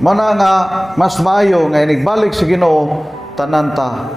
Mo na nga mas maayo nga inigbalik sa Ginoo tanan ta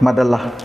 madala.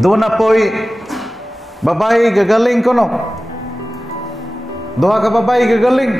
Doon na po'y babae gagaling ko no. Duha ka babae gagaling.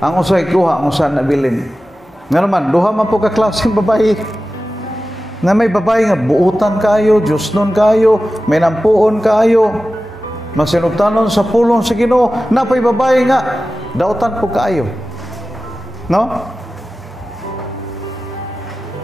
Ang usay kuha, ang usa nabilin. Nga naman, duha man po ka klaseng babae na may babae nga buutan kayo, Diyos nun kayo, may nampuon kayo, masinugtanon sa pulong sa Ginoo, napay babae nga, dautan po kayo. No?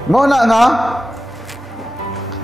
Mo na nga,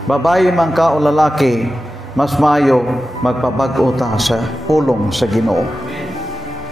babae man ka o lalaki, mas mayo magpabag-o ta sa pulong sa Ginoo.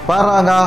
Para nga,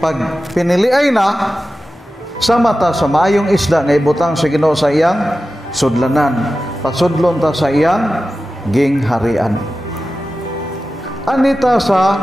pag piniliay na, sa mata sa maayong isda nga ibutang sa Ginoo sa iyang sudlanan. Pasudlon ta sa iyang gingharian. Anita sa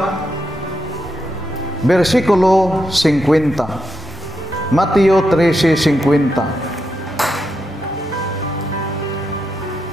versikulo 50. Mateo 13:50.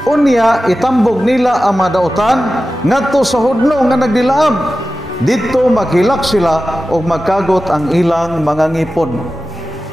Unya itambog nila ang madautan ngadto sa hudno nga nagdilaam. Dito makilak sila o magkagot ang ilang mga ngipon.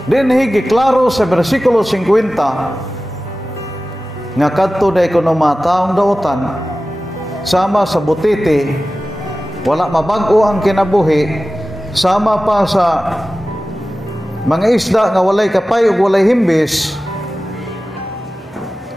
Dinhi giklaro sa bersikulo 50 nga kadto day mga taong dautan sama sa butiti wala mabag-o ang kinabuhi sama pa sa mga isda nga walay kapay ug walay himbis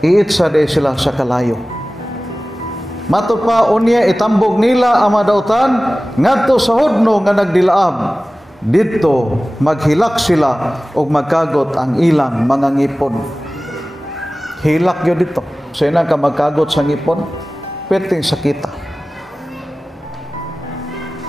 iitsa day sila sa kalayo. Mato pa unya itambog nila ang madautan ngadto sa hudno nga nagdilaam didto maghilak sila ug magkagot ang ilang mga ngipon hilak yun dito. Sa inang ka magkagot sa ngipon. Perting sakita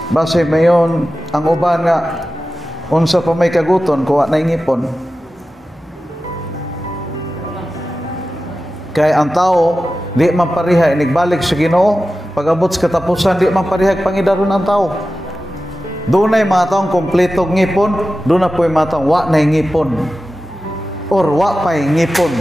base mayon ang uban nga unsa pa may kaguton kuha na ngipon. Kay ang tao di man pariha inigbalik sa Ginoo pag-abot sa katapusan di man pariha pangidaron ang tao. Doon ay mga taong kompleto ngipon, doon na po yung mga taong wa na ngipon. Or wa pa'y ngipon.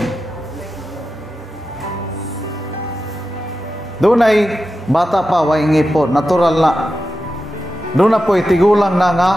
Doon ay bata pa wa ngipon, natural na. Doon na po tigulang na nga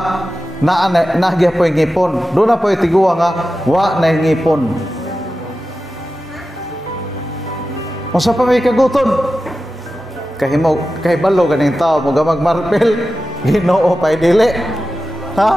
na nagya po ngipon. Doon na po tiguwa nga wa na ngipon. Kung sa pa may kaguton, kahimo kay balo ganing tao mo gamag marpel Ginoo pay dili. Ha?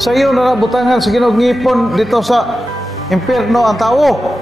Sa iyo na butangan sa Ginoo ngipon dito sa impierno ang tao.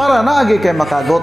Para naagi kay makagot.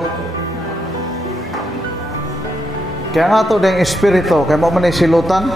Kaya nga to ding espiritu, kaya mo man silutan,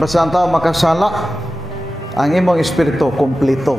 basta ang tao makasala, ang imong espiritu kompleto.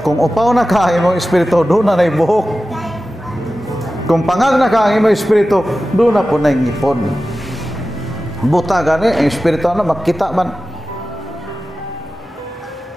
Kung upaw na ka imong espiritu, doon na na buhok. Kung pangag na ka ang imong espiritu, doon na po na ngipon. Buta gani, ang espiritu na makita man.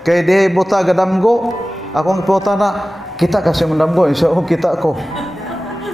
Kay di buta gadamgo, akong iputa na, kita kasi mo damgo, isa oh, kita ko.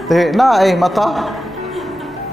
Di, na ay mata.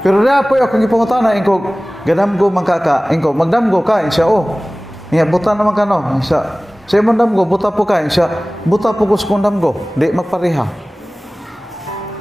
Pero na po akong iputa na, ingko, gadamgo man ka ka, ingko, magdamgo ka, isa oh. Iya, buta naman ka no, isa. Sa imong damgo, buta po ka, isa, buta po kus kong damgo, di magpareha.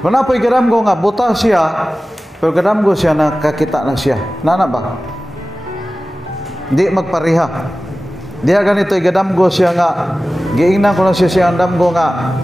Mana po nga, buta siya, pero gadamgo siya nakakita na siya. Nana ba? Di magpareha. Diya ganito gadamgo siya nga giingnan ko na siya siya ang damgo nga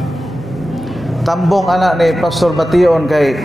tambong anak ni Pastor Bation kay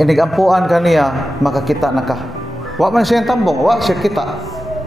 inigampuan kaniya makakita na ka. Wa man siya tambong, wa siya kita.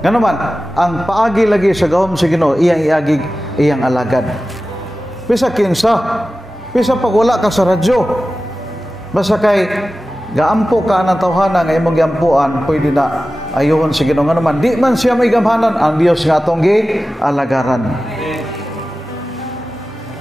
Ngano man, ang paagi lagi sa gahom sa Ginoo iyang iagig iyang alagad. Bisa kinsa, bisa pag wala ka sa radyo. Basta kay gaampo ka ng tawhana nga imong giampuan, pwede na ayuhon sa Ginoo nga naman. Di man siya may gamhanan ang Dios nga atong gi alagaran.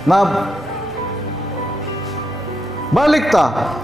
Na balik ta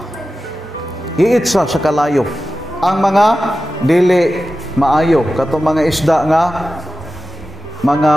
iitsa sa kalayo ang mga dili maayo katong mga isda nga mga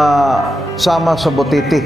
sama sa butiti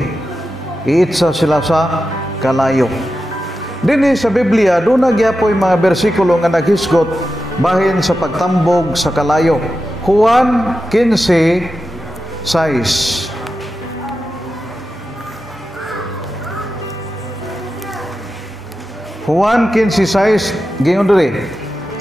iitsa sila sa kalayo Dini sa Biblia, doon nagyapoy mga bersikulo nga naghisgot bahin sa pagtambog sa kalayo. Juan 15, 6. Juan 15, 6, gingon diri.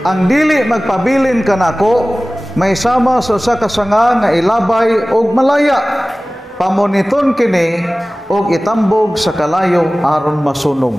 Ang dili magpabilin kanako may sama sa usa ka sanga nga ilabay og malaya. Pamoniton kini og itambog sa kalayo aron masunog.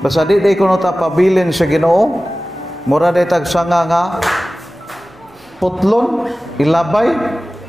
Basta di day kuno ta pabilin sa Ginoo. Mura day tag sanga nga putlon, ilabay,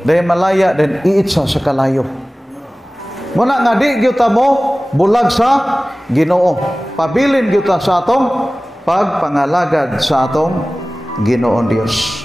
day malaya den iitsa sa kalayo. Muna nga di gyud ta mo bulag sa Ginoo. Pabilin gyud ta sa atong pagpangalagad sa atong Ginoon Dios.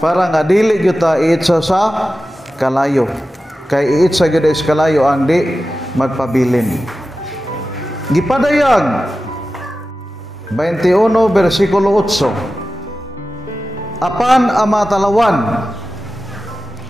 Para nga dili gyud ta iitsa sa kalayo. Kay iitsa gyud sa kalayo ang di magpabilin. Gipadayag 21 versikulo 8 Apan ang mga talawan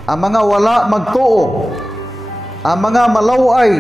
ang mga wala magtuo ang mga malaway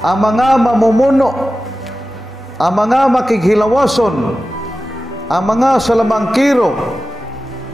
ang mga mamumuno ang mga makikhilawason ang mga salamangkiro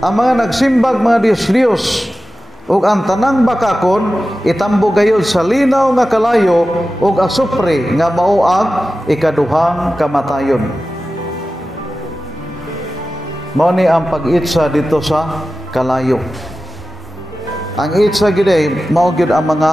ang mga nagsimbag mga Diyos-Diyos ug ang tanang bakakon itambo gayud sa linaw nga kalayo ug asupre nga mao ang ikaduhang kamatayon. Mao ni ang pag-itsa dito sa kalayo ang itsa gid mao gyud ang mga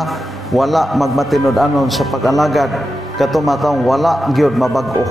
wala magmatinud-anon sa pag-alagad katumatang wala gyud mabag-o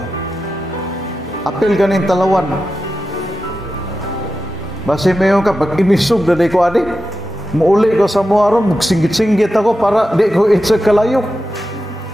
apil ganing talawan basi mayo ka pag inisog na ko adi Muuli ko sa mo aron, magsinggit-singgit ako para di ko itsa kalayo.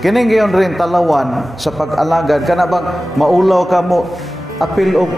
Kining gayon rin talawan sa pag-alagad. Kana bang maulaw ka mo apil og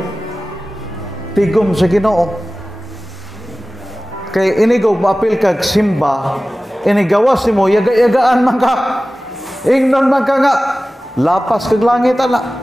tigom sa ginoo. Kay inigo maapil kag simba, inigawas ni mo, yaga-yagaan man ka. Ingnon man ka nga, lapas kag langit ana.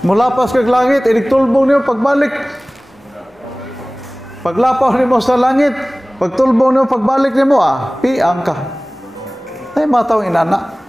Mulapas kag langit, inigtulbong niyo pagbalik, Paglapaw nimo sa langit, pagtulbong nimo pagbalik nimo ah, piang ka. Ay mataw inana.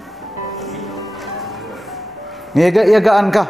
Niyaga-yagaan ka.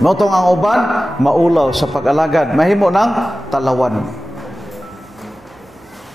Motong ang uban, maulaw sa pag-alagad. Mahimo ng talawan.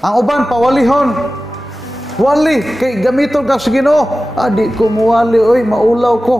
Ang uban, pawalihon. Wali, kay gamiton ka sa ginoo. Ah, di ko muwali, oy, maulaw ko.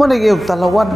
Manig yung talawan.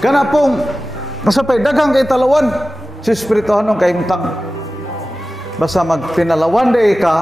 Kana pong Masapay, dagang kay talawan. Si Espiritu Hanong kay tang. Basta magtinalawan day ka,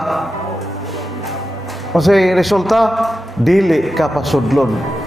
say resulta, dili ka pasudlon.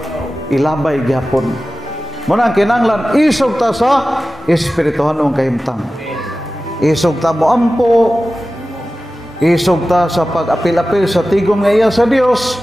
Ilabay gyapon. Muna ang kinanglan, isog ta sa Espiritu Hanong kay tang. Isog ta mo ampo, isog ta sa pag-apil-apil sa tigom nga iya sa Dios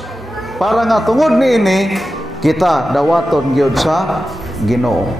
para nga tungod niini kita dawaton gyud sa Ginoo.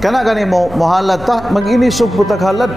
Kana gani mo mohalad ta mag-inisog putag halad.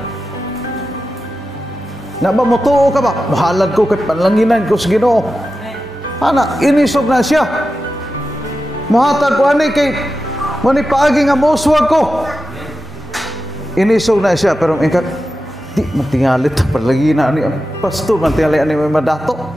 Na ba motuo ka ba? Mahalad ko kay panlanginan ko sa Ginoo. Ana, inisog na siya. Muhatag ko ani kay mo ni paagi nga moswag ko. Inisog na siya pero ingkat di matingalit ta palagi na ani pastor matingali ani may madato.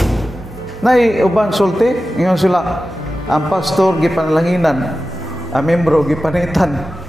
Nay uban sulti ingon sila ang pastor gipanlanginan ang membro gipanitan.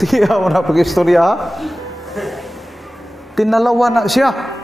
Tiya mo na pag-istorya? Tinalawa na siya.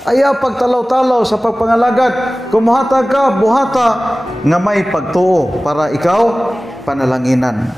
Aya pagtalaw-talaw sa pagpangalagad, kumuhatag ka, buhata, nga may pagtuo para ikaw panalanginan.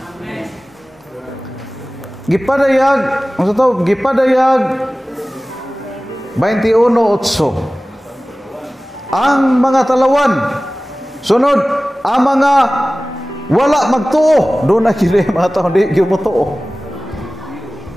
Gipadayag, ano sa to? Gipadayag 21.8 Ang mga talawan, sunod, ang mga wala magtuo, doon na kini mga tao, di gyud mo tuo.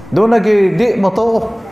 Doon na gyud di mo tuo.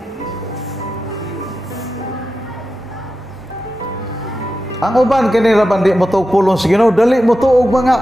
Ang uban kini ra di mo tuog pulong sa Ginoo, dali mo tuog mga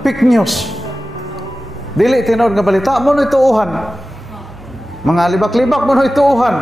fake news. Dili tinod nga balita mo no ituuhan. Mga libak-libak mo no ituuhan.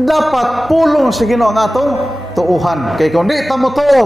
Dapat pulong sa Ginoo ang atong tuuhan. Kay kung di ta mo tuo,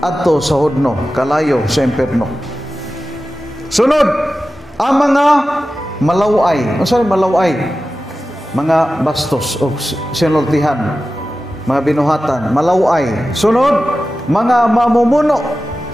adto sa hodno, kalayo sa impierno. Sunod, ang mga malaway. Ano sa malaway? Mga bastos o sinultihan mga binuhatan, malaway. Sunod, mga mamumuno.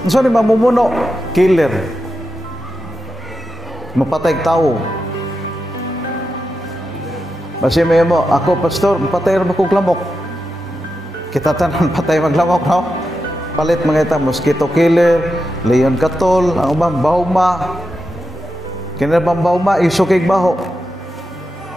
Ano ni mamumuno? Killer. Mapatay tao. Basi may mo, ako pastor, patay rin ako lamok. Kita tanan patay maglamok, no? Palit mga ita, mosquito killer, leon katol, ang ubang bahuma. Kinabang bahuma, isukig baho.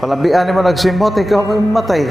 Palabian mo nagsimot, ikaw may matay.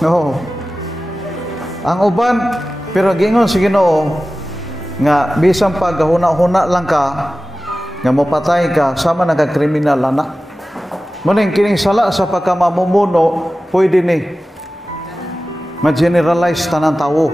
No. Ang uban, pero gingon si Ginoo nga bisan pa gahuna-huna lang ka nga mopatay ka sama nagka-kriminal ana. Muning kining sala sa pagkamamumuno pwede ni ma-generalize tanan tawo.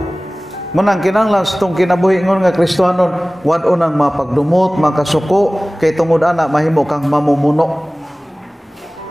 Munang kinanglan sa itong kinabuhi ngon nga Kristohanon, wad unang mapagdumot, makasuko, kay tungod ana mahimo kang mamumuno.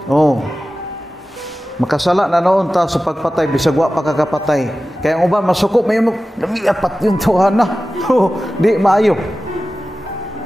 Oh, Makasala na noon ta sa pagpatay bisag wa pa kakapatay. Kaya ang uban masuko may mo apat yung tuhan na. di maayo.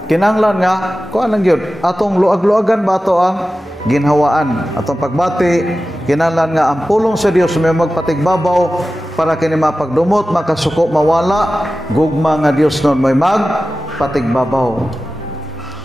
Kinanglan nga kuan lang gyud atong luag-luagan ba to ang ginhawaan atong pagbati kinanglan nga ang pulong sa Dios may magpatigbabaw para kini mapagdumot makasuko mawala gugma nga Dios non may magpatigbabaw.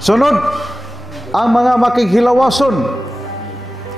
Sunod ang mga makighilawason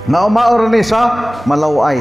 na umaor ni sa malaway.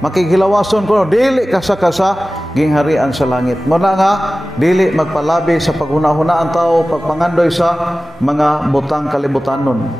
Makikilawason ko, dili kasa kasa gingharian sa langit. Muna nga, dili magpalabi sa paghunahuna ang tao, pagpangandoy sa mga butang kalibutanon.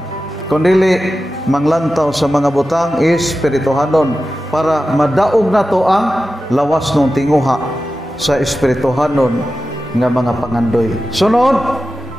Kung dili, manglantaw sa mga butang espirituhanon para madaog na to ang lawas ng tinguha sa espirituhanon nga mga pangandoy. Sunod,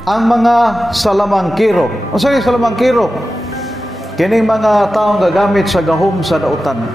ang mga salamangkiro. Ano sa salamangkiro? Kining mga taong gagamit sa gahom sa dautan.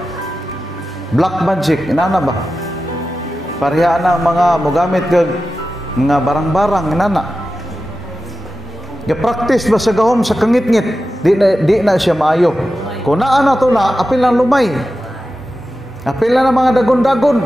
Black magic, inana ba? Pareha na mga mogamit kag mga barang-barang inana. Ga-practice ba sa gahom sa kangit-ngit? Di na, di na siya maayo. Kung naa na to na, apil lang lumay. Apil na ng mga dagon-dagon.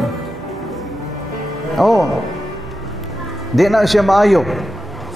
Oh. Di na siya maayo.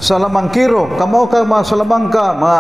Salamangkiro, kamo ka mga salamangka, mga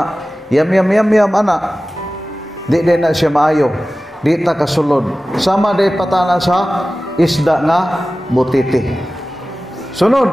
yam yam yam yam ana di din na siya maayo. Di ta kasulod. Sama di patana sa isda nga butiti. Sunod.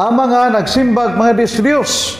Ang mga nagsimbag mga Diyos.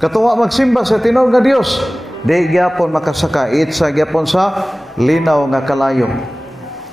Katuwa magsimba sa tinod nga Dios di gyapon makasaka. Itsa gyapon sa linaw nga kalayo.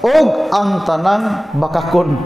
Og ang tanang bakakon.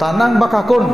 Tanang bakakon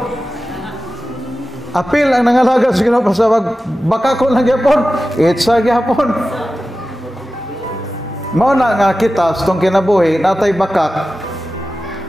Apil ang nangalaga sa Ginoo sa bakakon lang gyapon. Itsa gyapon. Mao na nga kita sa kinabuhi natay bakak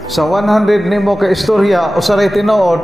sa 100 nimo ka istorya usaray tinuod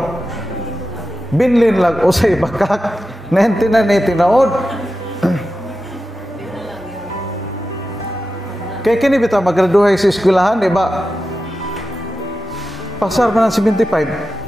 binlin lang usay bakak 99 ni tinuod Kaya kini bitaw magraduhay sa eskwelahan, di ba? Pasar man ang 75.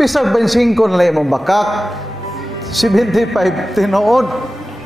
Bisag 25 na lang mong bakak. 75 tinuod.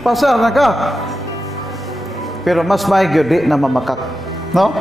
Pasar na ka. Pero mas maigyo di na mamakak. No?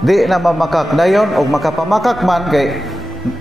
Di na mamakak dayon o makapamakak man kay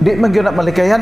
di man gyud na malikayan.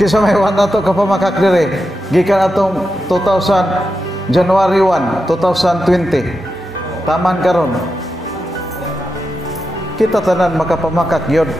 Kisa may wan na to kapamakak dire. Gikan atong 2000 January 1, 2020. Taman karon. Kita tanan makapamakak yun.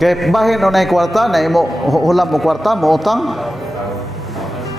Kay bahin o na kwarta na imo hulam mo kwarta mo utang.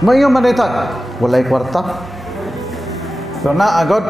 Mayo manita, walay kwarta. So na agad.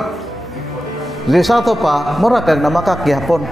Di sa to pa, mura kag na makakyapon.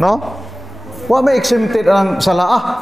No? Wa may exempted ang salaah.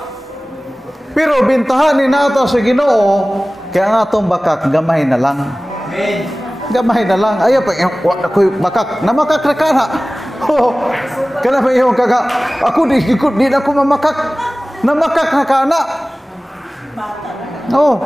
Pero bintahan ni nato sa Ginoo kaya nga atong bakak gamay na lang. Gamay na lang. Ayaw pa yung wa makak. Na makak na ka na. Oh, kana pa yung kaka. Ako di, di, di na ako mamakak. Na ka na. Oh.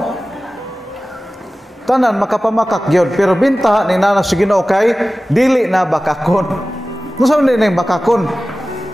Tanan makapamakak gyud pero bintahan ni nana sa Ginoo kay dili na bakakon. Musa man na bakakon?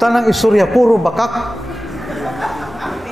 Tanang istorya puro bakak.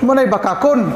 Munay bakakon.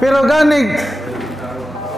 Pero ganig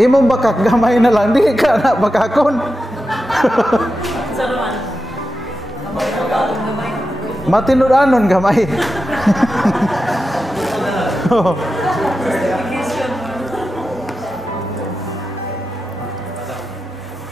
imong bakak gamay na lang di ka na bakakon. Matinud-anon gamay.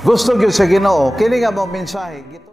Gusto gyud sa Ginoo kini nga mo mensahe.